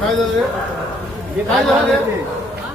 काय झालं? काय झालं?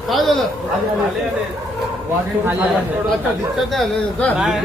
काय झालं? अच्छा डिस्चार्ज नाही आलं. नाही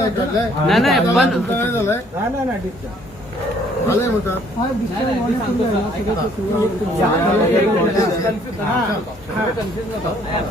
झालंय. नाही, नाही, पण- तुमचं नाही झालंय आलंय म्हणतात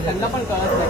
त्यांना पण कळत नाही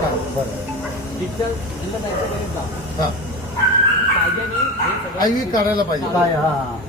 का डिस्चार्ज त्यांना जायचं गरज जा. हा हे काढायला पाहिजे काय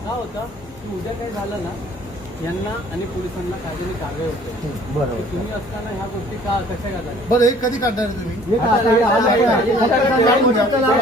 होतं की उद्या काय झालं ना यांना आणि पोलिसांना कायद्याने कारवाई होते बरोबर तुम्ही असताना ह्या गोष्टी का कशा का झाल्या बरं हे कधी काढणार तुम्ही हे आता हे आहे. काढून काढून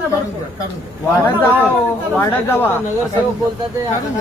काढून काढून. वाढत जावा वाढत जावा नगरसेवक बोलतात ते काढून.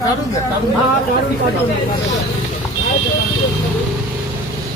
काढून काढून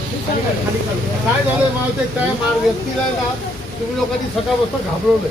काय झालंय मला ते काय मा- व्यक्तीला ना तुम्ही लोकांनी सकाळपासून घाबरवलंय.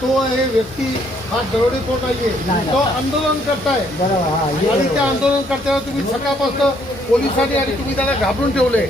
तो हे व्यक्ती हा दरोडे कोण नाहीये. तो आंदोलन करताय. बरोबर हा आणि त्या आंदोलन करताना तुम्ही सकाळपासून पोलिसांनी आणि तुम्ही त्याला घाबरून ठेवले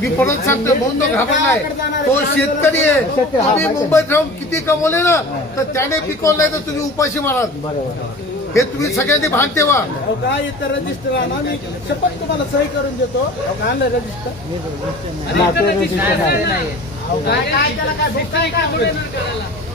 मी परत सांगतो म्हणून तो घाबरलाय. तो शेतकरी आहे. तुम्ही मुंबईत राहून किती कमवले ना तर त्याने पिकवलं नाही तर तुम्ही उपाशी माराल. बरोबर. हे तुम्ही सगळ्यांनी भान ठेवा. अहो, काय इथं रजिस्टर आणा मी शपथ तुम्हाला सही करून देतो. रजिस्टर काय काय त्याला काय भूक काय काय होईल?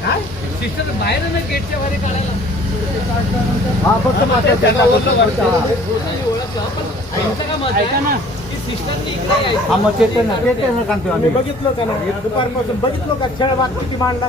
काय? सिस्टर बाहेर ना गेटच्या बाहेर काढायला. हा फक्त मात्र त्याला ओळखलं ऐका ना. की सिस्टरनी इकडे यायचं हा मग आम्ही. बघितलं का नाही? दुपारपासून बघितलं का? खेळबाग किती मांडला.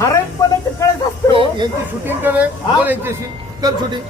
हरेकपणाचे कळत असतो यांची शूटिंग करे यांच्याशी? कर शूटिंग.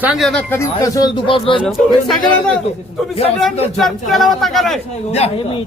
सांग यांना कधी कसं दुपार तुम्ही सगळ्यांना तुम्ही सगळ्यांनी चर्च केला होता का नाही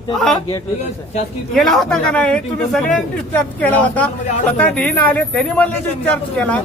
केला होता का नाही तुम्ही सगळ्यांनी चर्च केला होता स्वतः ढीन आले त्यांनी म्हणले चर्च केला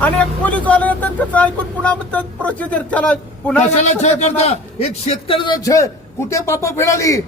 आणि एक पोलीसवाले येतात त्याचं ऐकून पुन्हा प्रोसिजर त्याला पुन्हा कशाला छळ करता एक शेतकऱ्याचा छळ कुठे पापा फेडाली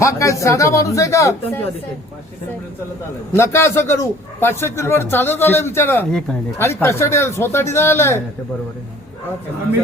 हा काय साधा माणूस आहे का? नका असं करू. पाचशे किलोमीटर चालत आलाय बिचारा. आणि कशासाठी स्वतःसाठी जायला बरोबर तुम्ही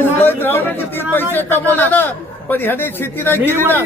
मुंबईत राहून किती पैसे कमवले ना? पण ह्याने शेती नाही केली ना.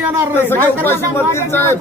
सगळे उपाशी मरतील साहेब.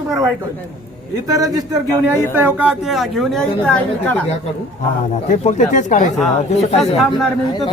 इथं रजिस्टर घेऊन या इथं हो का? ते घेऊन या इथं आहे काढा हा ते फक्त तेच काढायचं ते इथंच थांबणार मी इथं.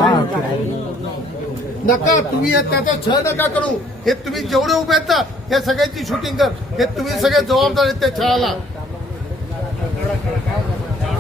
नका तुम्ही हे त्याचा छळ नका करू. हे तुम्ही जेवढे उभे आहेत ना या सगळ्यांची शूटिंग कर. हे तुम्ही सगळे जबाबदार आहेत त्या छळाला.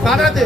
काढा ते.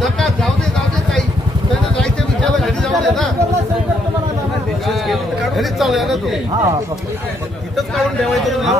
नका जाऊ दे जाऊ दे काही त्यांना जायचं विचारलं घरी जाऊ दे ना. घरीच चालू आहे ना तो. हा इथंच काढून ठेवायचं. हा,